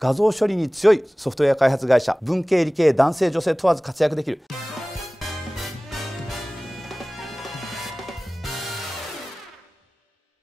画像処理に強いソフトウェア開発会社文系理系男性女性問わず活躍できる。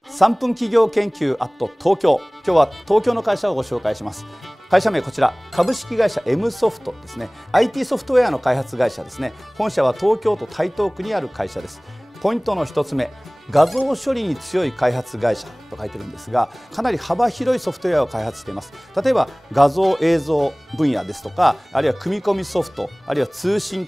3分企業研究アット東京。今日は東京の会社をご紹介します。会社名こちら株式会社 M ソフトですね。IT ソフトウェアの開発会社ですね。本社は東京都台東区にある会社です。ポイントの1つ目画像処理に強い開発会社と書いてるんですがかなり幅広いソフトウェアを開発しています。例えば画像映像分野ですとかあるいは組み込みソフトあるいは通信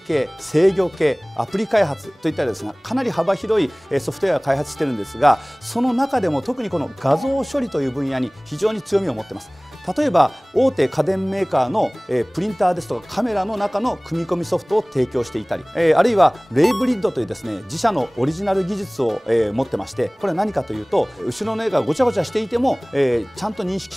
系制御系アプリ開発といったですねかなり幅広いソフトウェアを開発してるんですがその中でも特にこの画像処理という分野に非常に強みを持ってます。例えば大手家電メーカーの、えプリンターですとかカメラの中の組み込みソフトを提供していたり、えあるいはレイブリッドというですね自社のオリジナル技術を、え持ってましてこれは何かというと後ろの絵がごちゃごちゃしていても、えちゃんと認識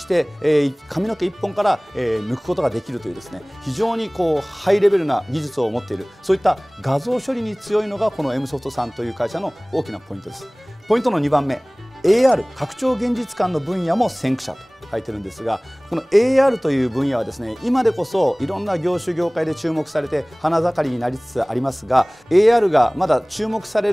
して、え髪の毛1本から、え抜くことができるというですね非常にこうハイレベルな技術を持っているそういった画像処理に強いのがこの M ソフトさんという会社の大きなポイントです。ポイントの2番目 AR 拡張現実感の分野も先駆者と書いてるんですがこの AR という分野はですね今でこそいろんな業種業界で注目されて花盛りになりつつありますが AR がまだ注目され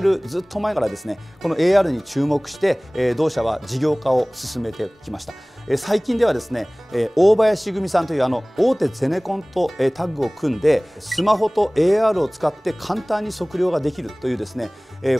るずっと前からですねこの AR に注目して同社は事業化を進めてきました。最近ではですね大林組さんというあの大手ゼネコンとタッグを組んでスマホと AR を使って簡単に測量ができるというですね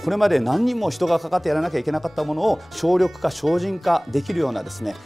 これまで何人も人がかかってやらなきゃいけなかったものを省力化精進化できるようなですね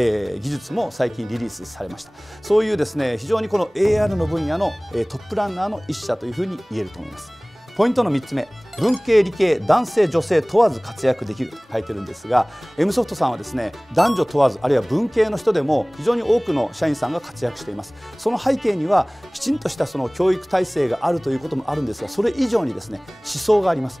技術も最近リリースされました。そういうですね非常にこの AR の分野のトップランナーの一社というふうに言えると思います。ポイントの3つ目文系理系男性女性問わず活躍できる。と書いてるんですが M ソフトさんはですね男女問わずあるいは文系の人でも非常に多くの社員さんが活躍しています。その背景にはきちんとしたその教育体制があるということもあるんですがそれ以上にですね思想があります。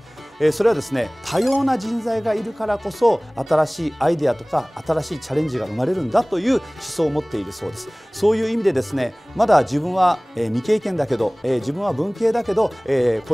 それはですね多様な人材がいるからこそ新しいアイデアとか新しいチャレンジが生まれるんだという思想を持っているそうです。そういう意味でですねまだ自分は未経験だけど自分は文系だけどこう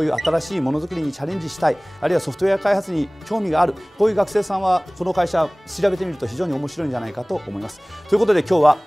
いう新しいものづくりにチャレンジしたい。あるいはソフトウェア開発に興味がある。こういう学生さんはこの会社調べてみると非常に面白いんじゃないかと思います。ということで今日は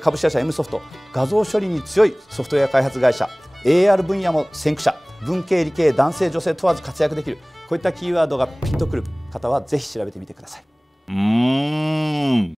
株式会社 M ソフト画像処理に強いソフトウェア開発会社 AR 分野も先駆者。文系理系男性女性問わず活躍できるこういったキーワードがピンとくる方はぜひ調べてみてください。うん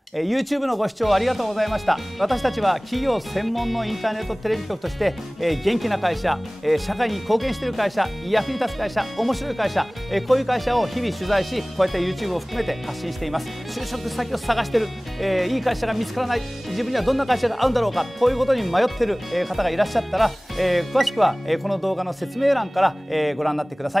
YouTube のご視聴ありがとうございました。私たちは企業専門のインターネットテレビ局として、え元気な会社、え社会に貢献している会社役に立つ会社面白い会社、えこういう会社を日々取材しこうやって YouTube を含めて発信しています。就職先を探してる、えいい会社が見つからない自分にはどんな会社が合うんだろうかこういうことに迷っている方がいらっしゃったら、え詳しくはこの動画の説明欄からご覧になってくださ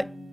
い。